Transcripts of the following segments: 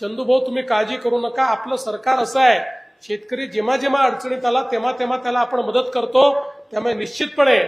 चंदूभाऊ तुम्ही काळजी करू नका. आपलं सरकार असं आहे शेतकरी जेव्हा जेव्हा अडचणीत आला तेव्हा तेव्हा त्याला आपण मदत करतो. त्यामुळे निश्चितपणे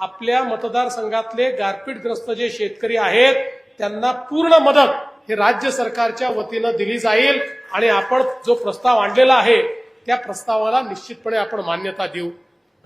आपल्या मतदारसंघातले गारपीटग्रस्त जे शेतकरी आहेत त्यांना पूर्ण मदत हे राज्य सरकारच्या वतीनं दिली जाईल आणि आपण जो प्रस्ताव आणलेला आहे त्या प्रस्तावाला निश्चितपणे आपण मान्यता देऊ.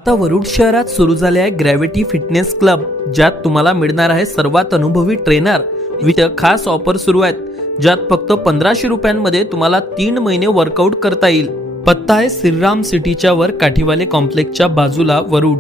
आता वरुड शहरात सुरू झाले आहे ग्रॅव्हिटी फिटनेस क्लब ज्यात तुम्हाला मिळणार आहे सर्वात अनुभवी ट्रेनर. विथ खास ऑफर सुरू आहेत. ज्यात फक्त पंधराशे रुपयांमध्ये तुम्हाला तीन महिने वर्कआउट करता येईल. पत्ता आहे श्रीराम सिटीच्या वर काठीवाले कॉम्प्लेक्सच्या बाजूला वरुड.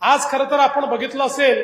आज खर तर आपण बघितलं असेल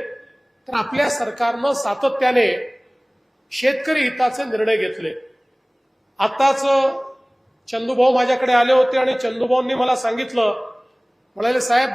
तर आपल्या सरकारनं सातत्याने शेतकरी हिताचे निर्णय घेतले. आताच चंदूभाऊ माझ्याकडे आले होते आणि चंदूभाऊंनी मला सांगितलं म्हणाले साहेब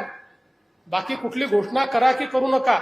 बाकी कुठली घोषणा करा की करू नका.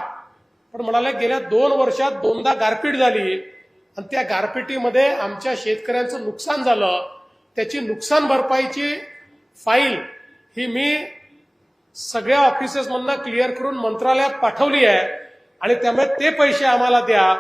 पण म्हणाले गेल्या दोन वर्षात दोनदा गारपीट झाली. आणि त्या गारपिटीमध्ये आमच्या शेतकऱ्यांचं नुकसान झालं. त्याची नुकसान भरपाईची फाईल ही मी सगळ्या ऑफिसेसमधनं क्लिअर करून मंत्रालयात पाठवली आहे. आणि त्यामुळे ते पैसे आम्हाला द्या.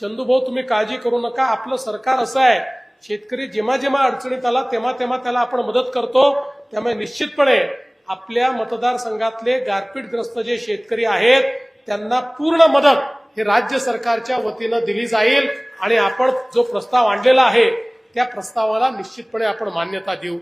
चंदूभाऊ तुम्ही काळजी करू नका. आपलं सरकार असं आहे शेतकरी जेव्हा जेव्हा अडचणीत आला तेव्हा तेव्हा त्याला आपण मदत करतो. त्यामुळे निश्चितपणे आपल्या मतदारसंघातले गारपीटग्रस्त जे शेतकरी आहेत त्यांना पूर्ण मदत हे राज्य सरकारच्या वतीनं दिली जाईल आणि आपण जो प्रस्ताव आणलेला आहे त्या प्रस्तावाला निश्चितपणे आपण मान्यता देऊ.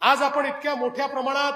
आज आपण इतक्या मोठ्या प्रमाणात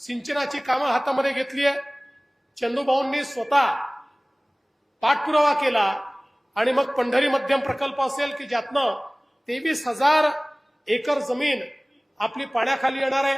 सिंचनाची कामं हातामध्ये घेतली आहे. चंदूभाऊंनी स्वतः पाठपुरावा केला आणि मग पंढरी मध्यम प्रकल्प असेल की ज्यातनं तेवीस हजार एकर जमीन आपली पाण्याखाली येणार आहे.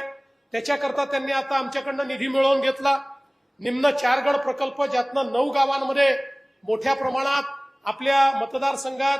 त्याच्याकरता त्यांनी आता आमच्याकडनं निधी मिळवून घेतला. निम्न चारगड प्रकल्प ज्यातनं नऊ गावांमध्ये मोठ्या प्रमाणात आपल्या मतदारसंघात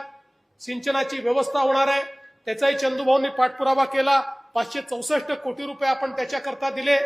सिंचनाची व्यवस्था होणार आहे. त्याचाही चंदूभाऊंनी पाठपुरावा केला. पाचशे चौसष्ट कोटी रुपये आपण त्याच्याकरता दिले.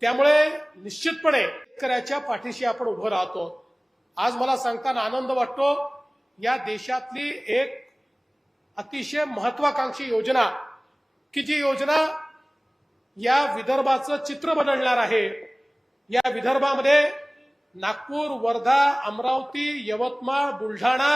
त्यामुळे निश्चितपणे शेतकऱ्याच्या पाठीशी आपण उभं राहतो. आज मला सांगताना आनंद वाटतो या देशातली एक अतिशय महत्वाकांक्षी योजना की जी योजना या विदर्भाचं चित्र बदलणार आहे. या विदर्भामध्ये नागपूर वर्धा अमरावती यवतमाळ बुलढाणा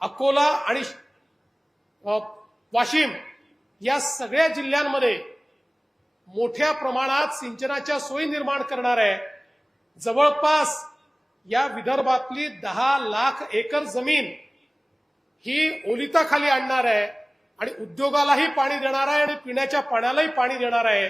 अकोला आणि वाशिम या सगळ्या जिल्ह्यांमध्ये मोठ्या प्रमाणात सिंचनाच्या सोयी निर्माण करणार आहे. जवळपास या विदर्भातली दहा लाख एकर जमीन ही ओलिताखाली आणणार आहे आणि उद्योगालाही पाणी देणार आहे आणि पिण्याच्या पाण्यालाही पाणी देणार आहे.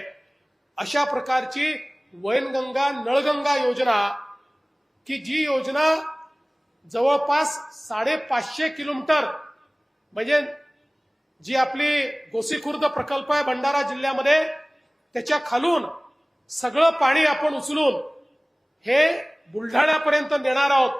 अशा प्रकारची वैनगंगा नळगंगा योजना की जी योजना जवळपास साडेपाचशे किलोमीटर म्हणजे जी आपली गोसीखुर्द प्रकल्प आहे भंडारा जिल्ह्यामध्ये त्याच्या खालून सगळं पाणी आपण उचलून हे बुलढाण्यापर्यंत नेणार आहोत.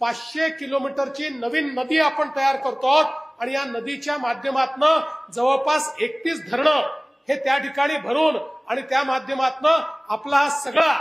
पाचशे किलोमीटरची नवीन नदी आपण तयार करतो आहोत आणि या नदीच्या माध्यमातनं जवळपास एकतीस धरणं हे त्या ठिकाणी भरून आणि त्या माध्यमातनं आपला हा सगळा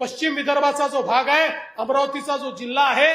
पश्चिम विदर्भाचा जो भाग आहे अमरावतीचा जो जिल्हा आहे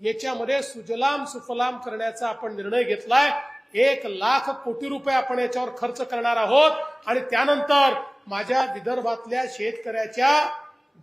याच्यामध्ये सुजलाम सुफलाम करण्याचा आपण निर्णय घेतलाय. एक लाख कोटी रुपये आपण याच्यावर खर्च करणार आहोत. आणि त्यानंतर माझ्या विदर्भातल्या शेतकऱ्याच्या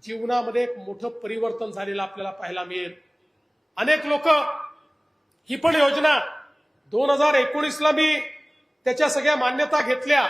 जीवनामध्ये एक मोठं परिवर्तन झालेलं आपल्याला पाहायला मिळेल. अनेक लोक ही पण योजना दोन हजार एकोणीसला मी त्याच्या सगळ्या मान्यता घेतल्या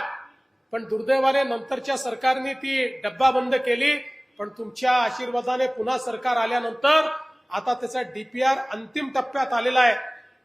पण दुर्दैवाने नंतरच्या सरकारने ती डब्बा बंद केली. पण तुमच्या आशीर्वादाने पुन्हा सरकार आल्यानंतर आता त्याचा डीपीआर अंतिम टप्प्यात आलेला आहे.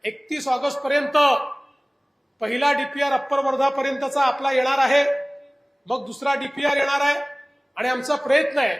एकतीस ऑगस्ट पर्यंत पहिला डीपीआर अप्पर वर्धापर्यंतचा आपला येणार आहे. मग दुसरा डीपीआर येणार आहे. आणि आमचा प्रयत्न आहे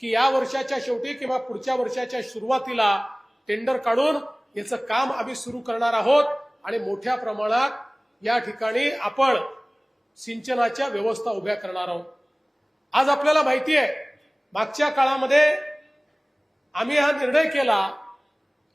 की या वर्षाच्या शेवटी किंवा पुढच्या वर्षाच्या सुरुवातीला टेंडर काढून याचं काम आम्ही सुरू करणार आहोत. आणि मोठ्या प्रमाणात या ठिकाणी आपण सिंचनाच्या व्यवस्था उभ्या करणार आहोत. आज आपल्याला माहिती आहे मागच्या काळामध्ये आम्ही हा निर्णय केला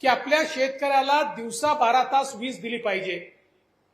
की आपल्या शेतकऱ्याला दिवसा बारा तास वीज दिली पाहिजे.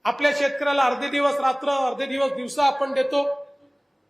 आपल्या शेतकऱ्याला अर्धे दिवस रात्र अर्धे दिवस दिवसा आपण देतो.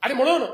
आणि म्हणून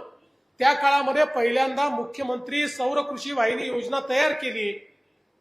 त्या काळामध्ये पहिल्यांदा मुख्यमंत्री सौर कृषी वाहिनी योजना तयार केली.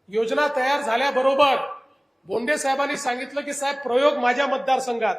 योजना तयार झाल्याबरोबर बोंडे साहेबांनी सांगितलं की साहेब प्रयोग माझ्या मतदारसंघात.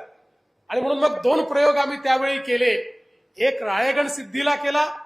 आणि म्हणून मग दोन प्रयोग आम्ही त्यावेळी केले. एक राळेगण सिद्धीला केला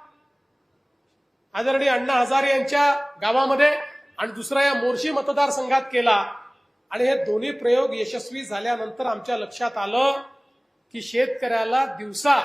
आदरणीय अण्णा हजारे यांच्या गावामध्ये आणि दुसरा या मोर्शी मतदारसंघात केला. आणि हे दोन्ही प्रयोग यशस्वी झाल्यानंतर आमच्या लक्षात आलं की शेतकऱ्याला दिवसा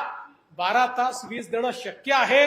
बारा तास वीज देणं शक्य आहे.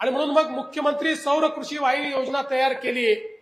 आणि म्हणून मग मुख्यमंत्री सौर कृषी वाहिनी योजना तयार केली.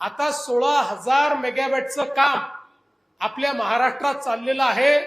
आता सोळा हजार मेगावॅटचं काम आपल्या महाराष्ट्रात चाललेलं आहे.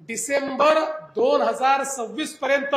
डिसेंबर दोन हजार सव्वीस पर्यंत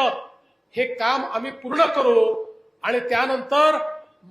हे काम आम्ही पूर्ण करू. आणि त्यानंतर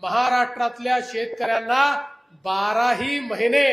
महाराष्ट्रातल्या शेतकऱ्यांना बाराही महिने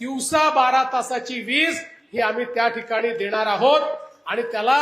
दिवसा बारा तासाची वीज ही आम्ही त्या ठिकाणी देणार आहोत. आणि त्याला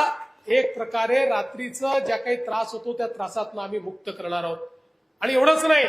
एक प्रकारे रात्रीचं ज्या काही त्रास होतो त्या त्रासातनं आम्ही मुक्त करणार आहोत. आणि एवढंच नाही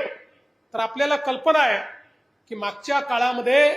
तर आपल्याला कल्पना आहे की मागच्या काळामध्ये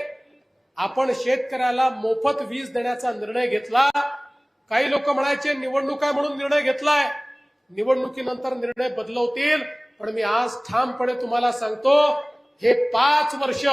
आपण शेतकऱ्याला मोफत वीज देण्याचा निर्णय घेतला. काही लोक म्हणायचे निवडणूक आहे म्हणून निर्णय घेतलाय. निवडणुकीनंतर निर्णय बदलवतील पण मी आज ठामपणे तुम्हाला सांगतो हे पाच वर्ष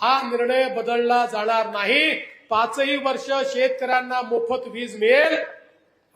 हा निर्णय बदलला जाणार नाही. पाचही वर्ष शेतकऱ्यांना मोफत वीज मिळेल.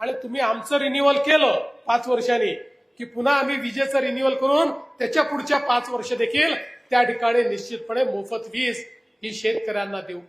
आणि तुम्ही आमचं रिन्युअल केलं पाच वर्षांनी की पुन्हा आम्ही विजेचं रिन्युअल करून त्याच्या पुढच्या पाच वर्ष देखील त्या ठिकाणी निश्चितपणे मोफत वीज ही शेतकऱ्यांना देऊ.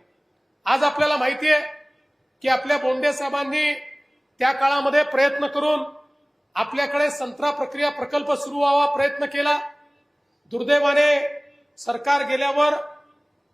आज आपल्याला माहिती आहे की आपल्या बोंडे साहेबांनी त्या काळामध्ये प्रयत्न करून आपल्याकडे संत्रा प्रक्रिया प्रकल्प सुरू व्हावा प्रयत्न केला. दुर्दैवाने सरकार गेल्यावर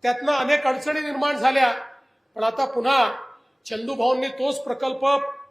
त्यातनं अनेक अडचणी निर्माण झाल्या. पण आता पुन्हा चंदूभाऊंनी तोच प्रकल्प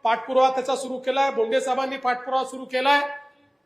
पाठपुरावा त्याचा सुरू केलाय बोंडे साहेबांनी पाठपुरावा सुरू केलाय.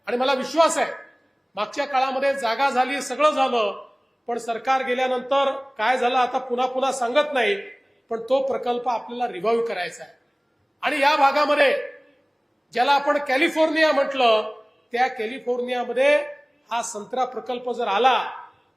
आणि मला विश्वास आहे मागच्या काळामध्ये जागा झाली सगळं झालं पण सरकार गेल्यानंतर काय झालं आता पुन्हा पुन्हा सांगत नाही. पण तो प्रकल्प आपल्याला रिव्हाइव्ह करायचा आहे. आणि या भागामध्ये ज्याला आपण कॅलिफोर्निया म्हटलं त्या कॅलिफोर्नियामध्ये हा संत्रा प्रकल्प जर आला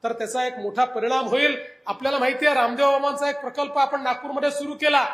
तर त्याचा एक मोठा परिणाम होईल. आपल्याला माहिती आहे रामदेव बाबांचा एक प्रकल्प आपण नागपूरमध्ये सुरू केला.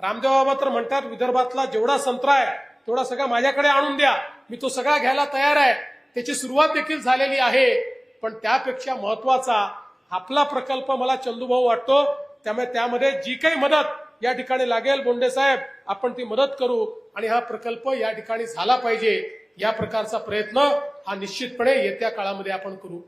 रामदेव बाबा तर म्हणतात विदर्भातला जेवढा संत्रा आहे तेवढा सगळा माझ्याकडे आणून द्या. मी तो सगळा घ्यायला तयार आहे. त्याची सुरुवात देखील झालेली आहे. पण त्यापेक्षा महत्त्वाचा आपला प्रकल्प मला चंदूभाऊ वाटतो. त्यामुळे त्यामध्ये जी काही मदत या ठिकाणी लागेल बोंडे साहेब. आपण ती मदत करू आणि हा प्रकल्प या ठिकाणी झाला पाहिजे. या प्रकारचा प्रयत्न हा निश्चितपणे येत्या काळामध्ये आपण करू.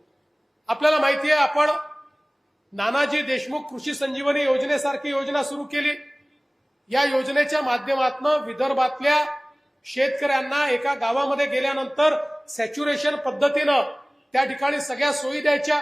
आपल्याला माहिती आहे आपण नानाजी देशमुख कृषी संजीवनी योजनेसारखी योजना सुरू केली. या योजनेच्या माध्यमातून विदर्भातल्या शेतकऱ्यांना एका गावामध्ये गेल्यानंतर सॅच्युरेशन पद्धतीनं त्या ठिकाणी सगळ्या सोयी द्यायच्या.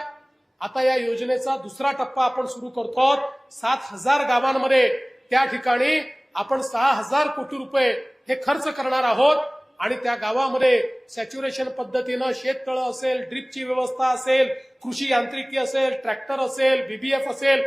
आता या योजनेचा दुसरा टप्पा आपण सुरू करतो. आहोत सात हजार गावांमध्ये त्या ठिकाणी आपण सहा हजार कोटी रुपये हे खर्च करणार आहोत आणि त्या गावामध्ये सॅच्युरेशन पद्धतीनं शेततळं असेल ड्रीपची व्यवस्था असेल कृषी यांत्रिकी असेल ट्रॅक्टर असेल बीबीएफ असेल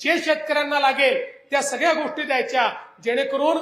जे शेतकऱ्यांना लागेल त्या सगळ्या गोष्टी द्यायच्या जेणेकरून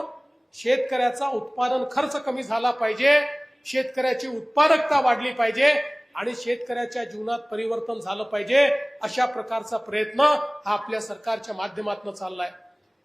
शेतकऱ्याचा उत्पादन खर्च कमी झाला पाहिजे शेतकऱ्याची उत्पादकता वाढली पाहिजे आणि शेतकऱ्याच्या जीवनात परिवर्तन झालं पाहिजे अशा प्रकारचा प्रयत्न हा आपल्या सरकारच्या माध्यमातून चाललाय.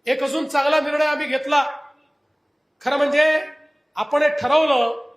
एक अजून चांगला निर्णय आम्ही घेतला. खरं म्हणजे आपण हे ठरवलं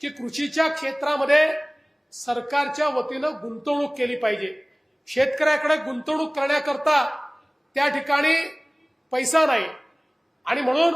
की कृषीच्या क्षेत्रामध्ये सरकारच्या वतीनं गुंतवणूक केली पाहिजे. शेतकऱ्याकडे गुंतवणूक करण्याकरता त्या ठिकाणी पैसा नाही. आणि म्हणून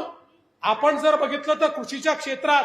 आपण जर बघितलं तर कृषीच्या क्षेत्रात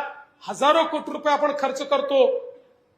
हजारो कोटी रुपये आपण खर्च करतो.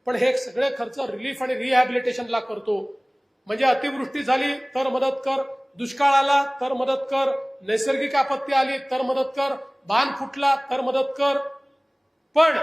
पण हे सगळे खर्च रिलीफ आणि रिहॅबिलिटेशनला करतो. म्हणजे अतिवृष्टी झाली तर मदत कर. दुष्काळ आला तर मदत कर नैसर्गिक आपत्ती आली तर मदत कर बांध फुटला तर मदत कर. पण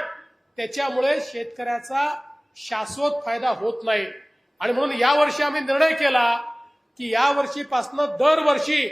त्याच्यामुळे शेतकऱ्याचा शाश्वत फायदा होत नाही. आणि म्हणून यावर्षी आम्ही निर्णय केला की यावर्षीपासनं दरवर्षी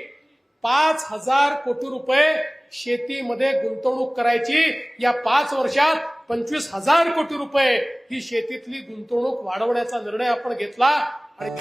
पाच हजार कोटी रुपये शेतीमध्ये गुंतवणूक करायची. या पाच वर्षात पंचवीस हजार कोटी रुपये ही शेतीतली गुंतवणूक वाढवण्याचा निर्णय आपण घेतला.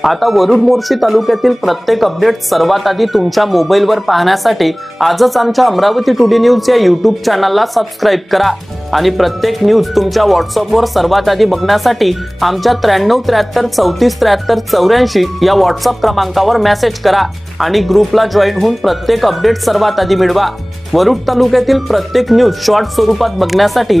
आता वरुड मोर्शी तालुक्यातील प्रत्येक अपडेट सर्वात आधी तुमच्या मोबाईलवर पाहण्यासाठी आजच आमच्या अमरावती टुडे न्यूज या युट्यूब चॅनलला सबस्क्राईब करा. आणि प्रत्येक न्यूज तुमच्या व्हॉट्सअपवर सर्वात आधी बघण्यासाठी आमच्या त्र्याण्णव त्र्याहत्तर चौतीस त्र्याहत्तर चौऱ्याऐंशी या व्हॉट्सअप क्रमांकावर मेसेज करा. आणि ग्रुपला जॉईन होऊन प्रत्येक अपडेट सर्वात आधी मिळवा. वरुड तालुक्यातील प्रत्येक न्यूज शॉर्ट स्वरूपात बघण्यासाठी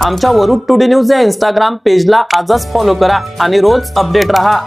आमच्या वरुड टुडे न्यूज या इंस्टाग्राम पेजला आजच फॉलो करा आणि रोज अपडेट रहा.